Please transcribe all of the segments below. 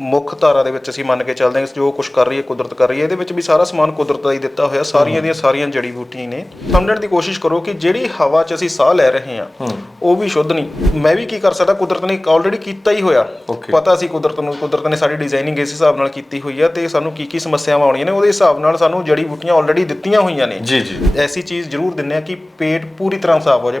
ਮੁੱਖ ਧਾਰਾ ਦੇ ਵਿੱਚ ਅਸੀਂ ਮੰਨ ਕੇ ਚੱਲਦੇ ਹਾਂ ਜੋ ਕੁਝ ਕਰ ਰਹੀ ਹੈ ਕੁਦਰਤ ਕਰ ਰਹੀ ਹੈ ਇਹਦੇ ਵਿੱਚ ਵੀ ਸਾਰਾ ਸਮਾਨ ਕੁਦਰਤ ਦਾ ਹੀ ਦਿੱਤਾ ਹੋਇਆ ਸਾਰੀਆਂ ਦੀਆਂ ਸਾਰੀਆਂ ਜੜੀ ਬੂਟੀਆਂ ਨੇ। ਸਮਝਣ ਦੀ ਕੋਸ਼ਿਸ਼ ਕਰੋ ਕਿ ਜਿਹੜੀ ਹਵਾ 'ਚ ਅਸੀਂ ਸਾਹ ਲੈ ਰਹੇ ਹਾਂ ਉਹ ਵੀ ਸ਼ੁੱਧ ਨਹੀਂ। ਮੈਂ ਵੀ ਕੀ ਕਰ ਸਕਦਾ ਕੁਦਰਤ ਨੇ ਆਲਰੇਡੀ ਕੀਤਾ ਹੀ ਹੋਇਆ. ਪਤਾ ਸੀ ਕੁਦਰਤ ਨੂੰ ਕੁਦਰਤ ਨੇ ਸਾਡੀ ਡਿਜ਼ਾਈਨਿੰਗ ਇਸ ਹਿਸਾਬ ਨਾਲ ਕੀਤੀ ਹੋਈ ਹੈ ਤੇ ਸਾਨੂੰ ਕੀ ਕੀ ਸਮੱਸਿਆਵਾਂ ਆਉਣੀਆਂ ਨੇ ਉਹਦੇ ਹਿਸਾਬ ਨਾਲ ਸਾਨੂੰ ਜੜੀ ਬੂਟੀਆਂ ਆਲਰੇਡੀ ਦਿੱਤੀਆਂ ਹੋਈਆਂ ਨੇ। ਜੀ ਜੀ। ਐਸੀ ਚੀਜ਼ ਜ਼ਰੂਰ ਦਿੰਨੇ ਆ ਕਿ ਪੇਟ ਪੂਰੀ ਤਰ੍ਹਾਂ ਸਾਫ਼ ਹੋ ਜਾਏ।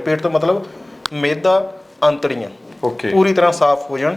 ਪੇਟ ਤੋਂ ਮਤਲਬ ਮੇਦਾ ਅੰਤੜੀਆਂ। ਓਕੇ ਪੂਰੀ ਤਰ੍ਹਾਂ ਸਾਫ਼ ਹੋ ਜਾਣ।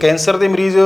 ਕੈਂਸਰ ਦੇ ਮਰੀਜ਼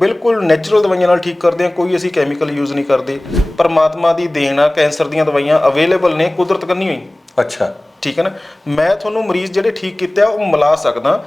ਬਿਲਕੁਲ ਨੈਚੁਰਲ ਦਵਾਈਆਂ ਨਾਲ ਠੀਕ ਕਰਦੇ ਆ ਕੋਈ ਅਸੀਂ ਕੈਮੀਕਲ ਯੂਜ਼ ਨਹੀਂ ਕਰਦੇ। ਪਰਮਾਤਮਾ ਦੀ ਦੇਣ ਆ ਕੈਂਸਰ ਦੀਆਂ ਦਵਾਈਆਂ ਅਵੇਲੇਬਲ ਨੇ ਕੁਦਰਤ ਕੰਨੀ ਹੋਈ। ਅੱਛਾ। ਠੀਕ ਹੈ ਨਾ? ਮੈਂ ਤੁਹਾਨੂੰ ਮਰੀਜ਼ ਜਿਹੜੇ ਠੀਕ ਕੀਤੇ ਆ ਉਹ ਮਿਲਾ ਸਕਦਾ।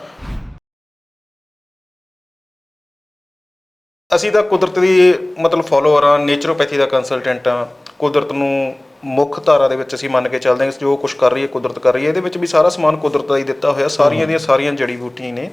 ਅਸੀਂ ਤਾਂ ਕੁਦਰਤ ਦੀ ਮਤਲਬ ਫਾਲੋਅਰ ਆ ਨੇਚਰੋਪੈਥੀ ਦਾ ਕੰਸਲਟੈਂਟ ਆ। ਕੁਦਰਤ ਨੂੰ ਮੁੱਖ ਧਾਰਾ ਦੇ ਵਿੱਚ ਅਸੀਂ ਮੰਨ ਕੇ ਚੱਲਦੇ ਹਾਂ ਜੋ ਕੁਝ ਕਰ ਰਹੀ ਹੈ ਕੁਦਰਤ ਕਰ ਰਹੀ ਹੈ ਇਹਦੇ ਵਿੱਚ ਵੀ ਸਾਰਾ ਸਮਾਨ ਕੁਦਰਤ ਦਾ ਹੀ ਦਿੱਤਾ ਹੋਇਆ ਸਾਰੀਆਂ ਦੀਆਂ ਸਾਰੀਆਂ ਜੜੀ ਬੂਟੀਆਂ ਨੇ।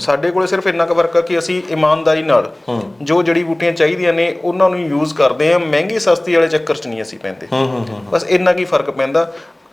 ਸਾਡੇ ਕੋਲੇ ਸਿਰਫ ਇੰਨਾ ਕੁ ਫ਼ਰਕ ਆ ਕਿ ਅਸੀਂ ਇਮਾਨਦਾਰੀ ਨਾਲ ਜੋ ਜੜੀ ਬੂਟੀਆਂ ਚਾਹੀਦੀਆਂ ਨੇ ਉਹਨਾਂ ਨੂੰ ਯੂਜ਼ ਕਰਦੇ ਆ ਮਹਿੰਗੀ ਸਸਤੀ ਵਾਲੇ ਚੱਕਰ 'ਚ ਨਹੀਂ ਅਸੀਂ ਪੈਂਦੇ। ਬਸ ਇੰਨਾ ਕੀ ਫ਼ਰਕ ਪੈਂਦਾ।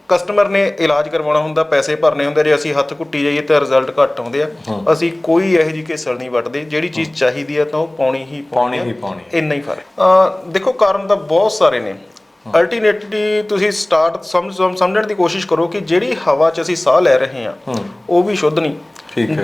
ਕਸਟਮਰ ਨੇ ਇਲਾਜ ਕਰਵਾਉਣਾ ਹੁੰਦਾ ਪੈਸੇ ਭਰਨੇ ਹੁੰਦੇ ਜੇ ਅਸੀਂ ਹੱਥ ਘੁੱਟੀ ਜਾਈਏ ਤਾਂ ਰਿਜ਼ਲਟ ਘੱਟ ਆਉਂਦੇ ਆ। ਅਸੀਂ ਕੋਈ ਇਹੋ ਜਿਹੀ ਘੇਸਲ ਨਹੀਂ ਵੱਟਦੇ। ਜਿਹੜੀ ਚੀਜ਼ ਚਾਹੀਦੀ ਆ ਤਾਂ ਉਹ ਪਾਉਣੀ ਹੀ ਪਾਉਣੀ। ਹੀ ਪਾਉਣੀ। ਇੰਨਾ ਹੀ ਫ਼ਰਕ। ਦੇਖੋ ਕਾਰਨ ਤਾਂ ਬਹੁਤ ਸਾਰੇ ਨੇ। ਅਲਟਰਨੇਟਿਵਲੀ ਤੁਸੀਂ ਸਟਾਰਟ ਸਮਝ ਸਮ- ਸਮਝਣ ਦੀ ਕੋਸ਼ਿਸ਼ ਕਰੋ ਕਿ ਜਿਹੜੀ ਹਵਾ 'ਚ ਅਸੀਂ ਸਾਹ ਲੈ ਰਹੇ ਹਾਂ ਉਹ ਵੀ ਸ਼ੁੱਧ ਨਹੀਂ।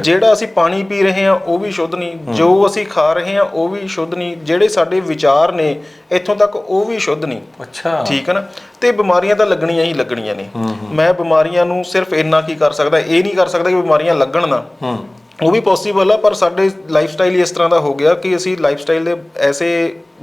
ਜਿਹੜਾ ਅਸੀਂ ਪਾਣੀ ਪੀ ਰਹੇ ਹਾਂ ਉਹ ਵੀ ਸ਼ੁੱਧ ਨਹੀਂ। ਜੋ ਅਸੀਂ ਖਾ ਰਹੇ ਹਾਂ ਉਹ ਵੀ ਸ਼ੁੱਧ ਨਹੀਂ। ਜਿਹੜੇ ਸਾਡੇ ਵਿਚਾਰ ਨੇ ਇੱਥੋਂ ਤੱਕ ਉਹ ਵੀ ਸ਼ੁੱਧ ਨਹੀਂ। ਅੱਛਾ। ਠੀਕ ਹੈ ਨਾ? ਤੇ ਬਿਮਾਰੀਆਂ ਤਾਂ ਲੱਗਣੀਆਂ ਹੀ ਲੱਗਣੀਆਂ ਨੇ। ਮੈਂ ਬਿਮਾਰੀਆਂ ਨੂੰ ਸਿਰਫ ਇੰਨਾ ਕੀ ਕਰ ਸਕਦਾ ਇਹ ਨਹੀਂ ਕਰ ਸਕਦਾ ਕਿ ਬਿਮਾਰੀਆਂ ਲੱਗਣ ਨਾ। ਹੂੰ। ਉਹ ਵੀ ਪੋਸੀਬਲ ਆ ਪਰ ਸਾਡੇ ਲਾਈਫ ਸਟਾਈਲ ਇਸ ਤਰ੍ਹਾਂ ਦਾ ਹੋ ਗਿਆ ਕਿ ਅਸੀਂ ਲਾਈਫ ਸਟਾਈਲ ਦੇ ਐਸੇ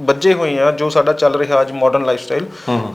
ਵੱਜੇ ਹੋਏ ਆ ਜੋ ਸਾਡਾ ਚੱਲ ਰਿਹਾ ਅੱਜ ਮਾਡਰਨ ਲਾਈਫ ਸਟਾਈਲ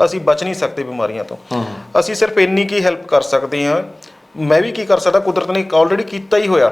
ਅਸੀਂ ਬਚ ਨਹੀਂ ਸਕਦੇ ਬਿਮਾਰੀਆਂ ਤੋਂ। ਅਸੀਂ ਸਿਰਫ ਇੰਨੀ ਕੀ ਹੈਲਪ ਕਰ ਸਕਦੇ ਹਾਂ। ਮੈਂ ਵੀ ਕੀ ਕਰ ਸਕਦਾ ਕੁਦਰਤ ਨੇ ਆਲਰੇਡੀ ਕੀਤਾ ਹੀ ਹੋਇਆ.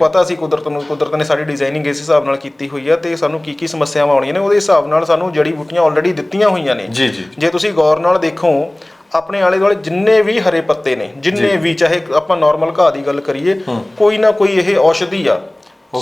ਪਤਾ ਸੀ ਕੁਦਰਤ ਨੂੰ ਕੁਦਰਤ ਨੇ ਸਾਡੀ ਡਿਜ਼ਾਈਨਿੰਗ ਇਸ ਹਿਸਾਬ ਨਾਲ ਕੀਤੀ ਹੋਈ ਆ ਤੇ ਸਾਨੂੰ ਕੀ ਕੀ ਸਮੱਸਿਆਵਾਂ ਆਉਣੀਆਂ ਨੇ ਉਹਦੇ ਹਿਸਾਬ ਨਾਲ ਸਾਨੂੰ ਜੜੀ ਬੂਟੀਆਂ ਆਲਰੇਡੀ ਦਿੱਤੀਆਂ ਹੋਈਆਂ ਨੇ। ਜੀ ਜੀ। ਜੇ ਤੁਸੀਂ ਗੌਰ ਨਾਲ ਦੇਖੋ ਆਪਣੇ ਆਲੇ ਦੁਆਲੇ ਜਿੰਨੇ ਵੀ ਹਰੇ ਪੱਤੇ ਨੇ ਜਿੰਨੇ ਵੀ ਚਾਹੇ ਆਪਾਂ ਨਾਰਮਲ ਘਾਹ ਦੀ ਗੱਲ ਕਰੀਏ ਕੋਈ ਨਾ ਕੋਈ ਇਹ ਔਸ਼ਧੀ ਆ।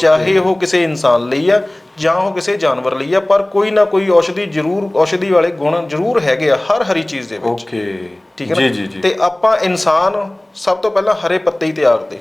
ਚਾਹੇ ਉਹ ਕਿਸੇ ਇਨਸਾਨ ਲਈ ਆ ਜਾਂ ਉਹ ਕਿਸੇ ਜਾਨਵਰ ਲਈ ਆ ਪਰ ਕੋਈ ਨਾ ਕੋਈ ਔਸ਼ਧੀ ਜ਼ਰੂਰ ਔਸ਼ਧੀ ਵਾਲੇ ਗੁਣ ਜ਼ਰੂਰ ਹੈਗੇ ਆ ਹਰ ਹਰੀ ਚੀਜ਼ ਦੇ ਵਿੱਚ। ਓਕੇ। ਠੀਕ ਹੈ ਜੀ ਨਾ ਜੀ। ਤੇ ਆਪਾਂ ਇਨਸਾਨ ਸਭ ਤੋਂ ਪਹਿਲਾਂ ਹਰੇ ਪੱਤੇ ਹੀ ਤਿਆਗਦੇ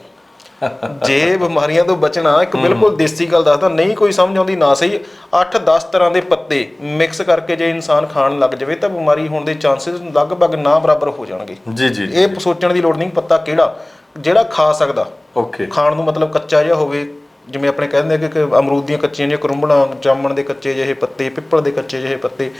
ਜੇ ਬਿਮਾਰੀਆਂ ਤੋਂ ਬਚਣਾ ਇੱਕ ਬਿਲਕੁਲ ਦੇਸੀ ਗੱਲ ਦੱਸਦਾ ਨਹੀਂ ਕੋਈ ਸਮਝ ਆਉਂਦੀ ਨਾ ਸਹੀ 8-10 ਤਰ੍ਹਾਂ ਦੇ ਪੱਤੇ ਮਿਕਸ ਕਰਕੇ ਜੇ ਇਨਸਾਨ ਖਾਣ ਲੱਗ ਜਾਵੇ ਤਾਂ ਬਿਮਾਰੀ ਹੋਣ ਦੇ ਚਾਂਸਸ ਲਗਭਗ ਨਾ ਬਰਾਬਰ ਹੋ ਜਾਣਗੇ। ਜੀ ਜੀ ਇਹ ਸੋਚਣ ਦੀ ਲੋੜ ਨਹੀਂ ਪੱਤਾ ਕਿਹੜਾ ਜਿਹੜਾ ਖਾ ਸਕਦਾ। ਓਕੇ ਖਾਣ ਨੂੰ ਮਤਲਬ ਕੱਚਾ ਜਿਹਾ ਹੋਵੇ ਜਿਵੇਂ ਆਪਣੇ ਕਹਿੰਦੇ ਆ ਕਿ ਕਿ ਅਮਰੂਦ ਦੀਆਂ ਕੱਚੀਆਂ ਜਿਹੀਆਂ ਕਰੁੰਬਣਾ ਜਾਮਣ ਦੇ ਕੱਚੇ ਜਿਹੇ ਪੱਤੇ ਪਿੱਪਲ ਦੇ ਕੱਚੇ ਜਿਹੇ ਪੱਤੇ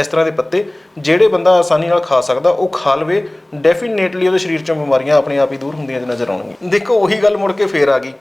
ਇਸ ਤਰ੍ਹਾਂ ਦੇ ਪੱਤੇ ਜਿਹੜੇ ਬੰਦਾ ਆਸਾਨੀ ਨਾਲ ਖਾ ਸਕਦਾ ਉਹ ਖਾ ਲਵੇ। ਡੈਫੀਨੇਟਲੀ ਉਹਦੇ ਸਰੀਰ ਚੋਂ ਬਿਮਾਰੀਆਂ ਆਪਣੇ ਆਪ ਹੀ ਦੂਰ ਹੁੰਦੀਆਂ ਨਜ਼ਰ ਆਉਣਗੀਆਂ। ਦੇਖੋ ਉਹੀ ਗੱਲ ਮੁੜ ਕੇ ਫੇਰ ਆ ਗਈ।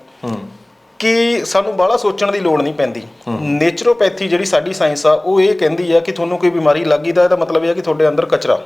ਕਿ ਸਾਨੂੰ ਬਾਹਲਾ ਸੋਚਣ ਦੀ ਲੋੜ ਨਹੀਂ ਪੈਂਦੀ। ਨੇਚਰੋਪੈਥੀ ਜਿਹੜੀ ਸਾਡੀ ਸਾਇੰਸ ਆ ਉਹ ਇਹ ਕਹਿੰਦੀ ਆ ਕਿ ਤੁਹਾਨੂੰ ਕੋਈ ਬਿਮਾਰੀ ਲੱਗੀ ਤਾਂ ਇਹਦਾ ਮਤਲਬ ਇਹ ਆ ਕਿ ਤੁਹਾਡੇ ਅੰਦਰ ਕਚਰਾ।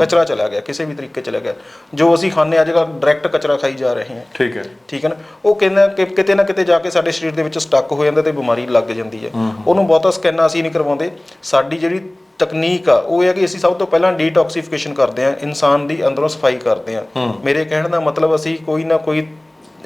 ਕਚਰਾ ਚਲਾ ਗਿਆ ਕਿਸੇ ਵੀ ਤਰੀਕੇ ਚਲਾ ਗਿਆ। ਜੋ ਅਸੀਂ ਖਾਂਦੇ ਅੱਜ ਕੱਲ੍ਹ ਡਾਇਰੈਕਟ ਕਚਰਾ ਖਾਈ ਜਾ ਰਹੇ ਹਾਂ। ਠੀਕ ਹੈ। ਠੀਕ ਹੈ ਨਾ? ਉਹ ਕਹਿੰਦਾ ਕਿ ਕਿਤੇ ਨਾ ਕਿਤੇ ਜਾ ਕੇ ਸਾਡੇ ਸਰੀਰ ਦੇ ਵਿੱਚ ਸਟਕ ਹੋ ਜਾਂਦਾ ਤੇ ਬਿਮਾਰੀ ਲੱਗ ਜਾਂਦੀ ਹੈ। ਉਹਨੂੰ ਬਹੁਤਾ ਸਕੈਨ ਅਸੀਂ ਨਹੀਂ ਕਰਵਾਉਂਦੇ। ਸਾਡੀ ਜਿਹੜੀ ਤਕਨੀਕ ਆ ਉਹ ਇਹ ਹੈ ਕਿ ਅਸੀਂ ਸਭ ਤੋਂ ਪਹਿਲਾਂ ਡੀਟੌਕਸੀਫਿਕੇਸ਼ਨ ਕਰਦੇ ਹਾਂ ਇਨਸਾਨ ਦੀ ਅੰਦਰੋਂ ਸਫ਼ਾਈ ਕਰਦੇ ਹਾਂ। ਮੇਰੇ ਕਹਿਣ ਦਾ ਮਤਲਬ ਅਸੀਂ ਕੋਈ ਨਾ ਕੋਈ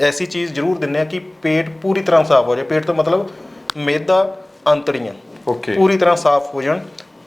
ਐਸੀ ਚੀਜ਼ ਜ਼ਰੂਰ ਦਿੰਨੇ ਆ ਕਿ ਪੇਟ ਪੂਰੀ ਤਰ੍ਹਾਂ ਸਾਫ਼ ਹੋ ਜਾਏ। ਪੇਟ ਤੋਂ ਮਤਲਬ ਮੇਦਾ ਅੰਤੜੀਆਂ। ਓਕੇ। ਪੂਰੀ ਤਰ੍ਹਾਂ ਸਾਫ਼ ਹੋ ਜਾਣ।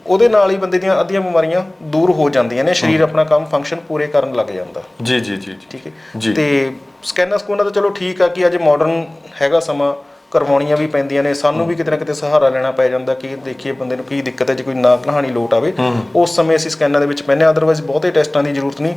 ਉਹਦੇ ਨਾਲ ਹੀ ਬੰਦੇ ਦੀਆਂ ਅੱਧੀਆਂ ਬਿਮਾਰੀਆਂ ਦੂਰ ਹੋ ਜਾਂਦੀਆਂ ਨੇ ਸਰੀਰ ਆਪਣਾ ਕੰਮ ਫੰਕਸ਼ਨ ਪੂਰੇ ਕਰਨ ਲੱਗ ਜਾਂਦਾ। ਜੀ ਜੀ ਜੀ ਠੀਕ ਹੈ। ਤੇ ਸਕੈਨਰ ਸਕੂਨਰ ਤਾਂ ਚਲੋ ਠੀਕ ਆ ਕਿ ਅੱਜ ਮਾਡਰਨ ਹੈਗਾ ਸਮਾਂ ਕਰਵਾਉਣੀਆਂ ਵੀ ਪੈਂਦੀਆਂ ਨੇ ਸਾਨੂੰ ਵੀ ਕਿਤੇ ਨਾ ਕਿਤੇ ਸਹਾਰਾ ਲੈਣਾ ਪੈ ਜਾਂਦਾ ਕਿ ਦੇਖੀਏ ਬੰਦੇ ਨੂੰ ਕੀ ਦਿੱਕਤ ਹੈ ਜੇ ਕੋਈ ਨਾ ਕਹਾਣੀ ਲੋਟ ਆਵੇ। ਉਸ ਸਮੇਂ ਅਸੀਂ ਸਕੈਨਰ ਦੇ ਵਿੱਚ ਪੈਂਦੇ ਅਦਰਵਾਈਜ਼ ਬਹੁਤੇ ਟੈਸਟਾਂ ਦੀ ਜ਼ਰੂਰਤ ਨਹੀਂ।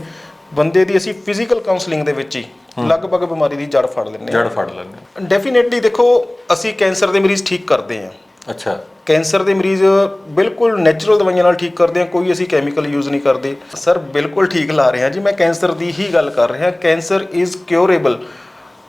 ਬੰਦੇ ਦੀ ਅਸੀਂ ਫਿਜ਼ੀਕਲ ਕਾਉਂਸਲਿੰਗ ਦੇ ਵਿੱਚ ਹੀ ਲਗਭਗ ਬਿਮਾਰੀ ਦੀ ਜੜ ਫੜ ਲੈਂਦੇ ਜੜ ਫੜ ਲੈਂਦੇ ਹਾਂ। ਡੈਫੀਨੇਟਲੀ ਦੇਖੋ ਅਸੀਂ ਕੈਂਸਰ ਦੇ ਮਰੀਜ਼ ਠੀਕ ਕਰਦੇ ਹਾਂ। ਅੱਛਾ। ਕੈਂਸਰ ਦੇ ਮਰੀਜ਼ ਬਿਲਕੁਲ ਨੈਚੁਰਲ ਦਵਾਈਆਂ ਨਾਲ ਠੀਕ ਕਰਦੇ ਹਾਂ ਕੋਈ ਅਸੀਂ ਕੈਮੀਕਲ ਯੂਜ਼ ਨਹੀਂ ਕਰਦੇ। ਸਰ ਬਿਲਕੁਲ ਠੀਕ ਲਾ ਰਹੇ ਹਾਂ ਜੀ ਮੈਂ ਕੈਂਸਰ ਦੀ ਹੀ ਗੱਲ ਕਰ ਰਿਹਾ। ਕੈਂਸਰ ਇਜ਼ ਕਿਉਰੇਬਲ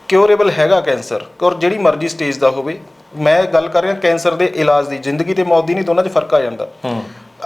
ਕਿਉਰੇਬਲ ਹੈਗਾ ਕੈਂਸਰ ਔਰ ਜਿਹੜੀ ਮਰਜ਼ੀ ਸਟੇਜ ਦਾ ਹੋਵੇ। ਮੈਂ ਗੱਲ ਕਰ ਰਿਹਾ ਕੈਂਸਰ ਦੇ ਇਲਾਜ ਦੀ ਜ਼ਿੰਦਗੀ ਤੇ ਮੌਤ ਦੀ ਨਹੀਂ ਦੋਨਾਂ 'ਚ ਫ਼ਰਕ ਆ ਜਾਂਦਾ।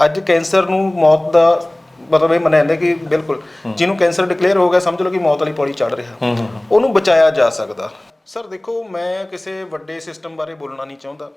ਅੱਜ ਕੈਂਸਰ ਨੂੰ ਮੌਤ ਦਾ ਮਤਲਬ ਇਹ ਮੰਨਿਆ ਜਾਂਦਾ ਕਿ ਬਿਲਕੁਲ ਜਿਹਨੂੰ ਕੈਂਸਰ ਡਿਕਲੇਅਰ ਹੋ ਗਿਆ ਸਮਝ ਲਓ ਕਿ ਮੌਤ ਵਾਲੀ ਪੌੜੀ ਚੜ ਰਿਹਾ। ਉਹਨੂੰ ਬਚਾਇਆ ਜਾ ਸਕਦਾ। ਸਰ ਦੇਖੋ ਮੈਂ ਕਿਸੇ ਵੱਡੇ ਸਿਸਟਮ ਬਾਰੇ ਬੋਲਣਾ ਨਹੀਂ ਚਾਹੁੰਦਾ।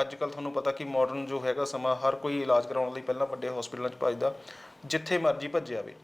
ਅੱਜ ਕੱਲ ਤੁਹਾਨੂੰ ਪਤਾ ਕਿ ਮਾਡਰਨ ਜੋ ਹੈਗਾ ਸਮਾਂ ਹਰ ਕੋਈ ਇਲਾਜ ਕਰਾਉਣ ਲਈ ਪਹਿਲਾਂ ਵੱਡੇ ਹਸਪੀਟਲਾਂ 'ਚ ਭੱਜਦਾ ਜਿੱਥੇ ਮਰਜ਼ੀ ਭੱਜਿਆ ਆਵੇ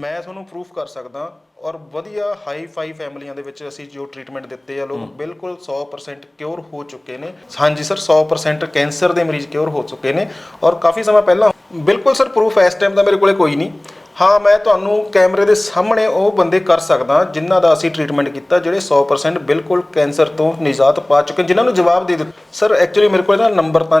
ਮੈਂ ਤੁਹਾਨੂੰ ਪ੍ਰੂਫ ਕਰ ਸਕਦਾ ਔਰ ਵਧੀਆ ਹਾਈ ਫਾਈ ਫੈਮਲੀਆਂ ਦੇ ਵਿੱਚ ਅਸੀਂ ਜੋ ਟ੍ਰੀਟਮੈਂਟ ਦਿੱਤੇ ਆ ਲੋਕ ਬਿਲਕੁਲ 100% ਕਿਉਰ ਹੋ ਚੁੱਕੇ ਨੇ। ਹਾਂਜੀ ਸਰ 100% ਕੈਂਸਰ ਦੇ ਮਰੀਜ਼ ਕਿਉਰ ਹੋ ਚੁੱਕੇ ਨੇ ਔਰ ਕਾਫੀ ਸਮਾਂ ਪਹਿਲਾਂ ਬਿਲਕੁਲ ਸਰ ਪ੍ਰੂਫ ਇਸ ਟਾਈਮ ਦਾ ਮੇਰੇ ਕੋਲੇ ਕੋਈ ਨਹੀਂ। ਹਾਂ ਮੈਂ ਤੁਹਾਨੂੰ ਕੈਮਰੇ ਦੇ ਸਾਹਮਣੇ ਉਹ ਬੰਦੇ ਕਰ ਸਕਦਾ ਜਿਨ੍ਹਾਂ ਦਾ ਅਸੀਂ ਟ੍ਰੀਟਮੈਂਟ ਕੀਤਾ ਜਿਹੜੇ 100% ਬਿਲਕੁਲ ਕੈਂਸਰ ਤੋਂ ਨਿਜਾਤ ਪਾ ਚੁੱਕੇ ਜਿਨ੍ਹਾਂ ਨੂੰ ਜਵਾਬ ਦੇ ਦਿੱਤਾ। ਸਰ ਐਕਚੁਅਲੀ ਮੇਰੇ ਕੋਲ ਨਾ ਨੰਬਰ ਤਾਂ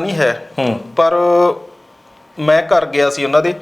ਨਹੀਂ ਹੈ ਪਰ ਮੈਂ ਘਰ ਗਿਆ ਸੀ ਉਹਨਾਂ ਦੇ।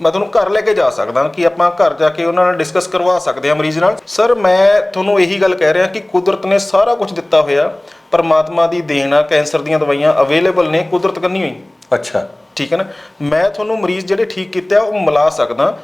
ਮੈਂ ਤੁਹਾਨੂੰ ਘਰ ਲੈ ਕੇ ਜਾ ਸਕਦਾ ਕਿ ਆਪਾਂ ਘਰ ਜਾ ਕੇ ਉਹਨਾਂ ਨਾਲ ਡਿਸਕਸ ਕਰਵਾ ਸਕਦੇ ਹਾਂ ਮਰੀਜ਼ ਨਾਲ। ਸਰ ਮੈਂ ਤੁਹਾਨੂੰ ਇਹੀ ਗੱਲ ਕਹਿ ਰਿਹਾ ਕਿ ਕੁਦਰਤ ਨੇ ਸਾਰਾ ਕੁਝ ਦਿੱਤਾ ਹੋਇਆ। ਪਰਮਾਤਮਾ ਦੀ ਦੇਣ ਆ ਕੈਂਸਰ ਦੀਆਂ ਦਵਾਈਆਂ ਅਵੇਲੇਬਲ ਨੇ ਕੁਦਰਤ ਕੰਨੀ ਹੋਈ। ਅੱਛਾ। ਠੀਕ ਹੈ ਨਾ? ਮੈਂ ਤੁਹਾਨੂੰ ਮਰੀਜ਼ ਜਿਹੜੇ ਠੀਕ ਕੀਤੇ ਆ ਉਹ ਮਿਲਾ ਸਕਦਾ।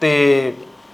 ਤੇ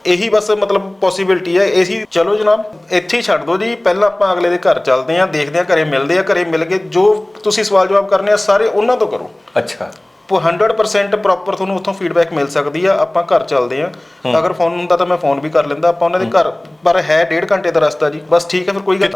ਇਹੀ ਬਸ ਮਤਲਬ ਪੋਸੀਬਿਲਿਟੀ ਹੈ। ਇਹੀ ਚਲੋ ਜਨਾਬ ਇੱਥੇ ਹੀ ਛੱਡ ਦਿਓ ਜੀ। ਪਹਿਲਾਂ ਆਪਾਂ ਅਗਲੇ ਦੇ ਘਰ ਚੱਲਦੇ ਆਂ ਦੇਖਦੇ ਆਂ ਘਰੇ ਮਿਲਦੇ ਆ ਘਰੇ ਮਿਲ ਕੇ ਜੋ ਤੁਸੀਂ ਸਵਾਲ ਜਵਾਬ ਕਰਨੇ ਆ ਸਾਰੇ ਉਹਨਾਂ ਤੋਂ ਕਰੋ। ਅੱਛਾ। ਉਹ 100% ਪ੍ਰੋਪਰ ਤੁਹਾਨੂੰ ਉੱਥੋਂ ਫੀਡਬੈਕ ਮਿਲ ਸਕਦੀ ਆ। ਆਪਾਂ ਘਰ ਚੱਲਦੇ ਆ ਅਗਰ ਫੋਨ ਹੁੰਦਾ ਤਾਂ ਮੈਂ ਫੋਨ ਵੀ ਕਰ ਲੈਂਦਾ। ਆਪਾਂ ਉਹਨਾਂ ਦੇ ਘਰ ਪਰ ਹੈ ਡੇਢ ਘੰਟੇ ਦਾ ਰਸਤਾ ਜੀ। ਬਸ ਠੀਕ ਹੈ ਫਿਰ ਕੋਈ ਗੱਲ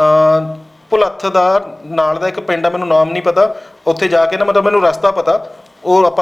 ਭੁਲੱਥ ਦਾ ਨਾਲ ਦਾ ਇੱਕ ਪਿੰਡ ਆ, ਮੈਨੂੰ ਨਾਮ ਨਹੀਂ ਪਤਾ। ਉੱਥੇ ਜਾ ਕੇ ਨਾ, ਮਤਲਬ ਮੈਨੂੰ ਰਸਤਾ ਪਤਾ। ਉਹ ਆਪਾਂ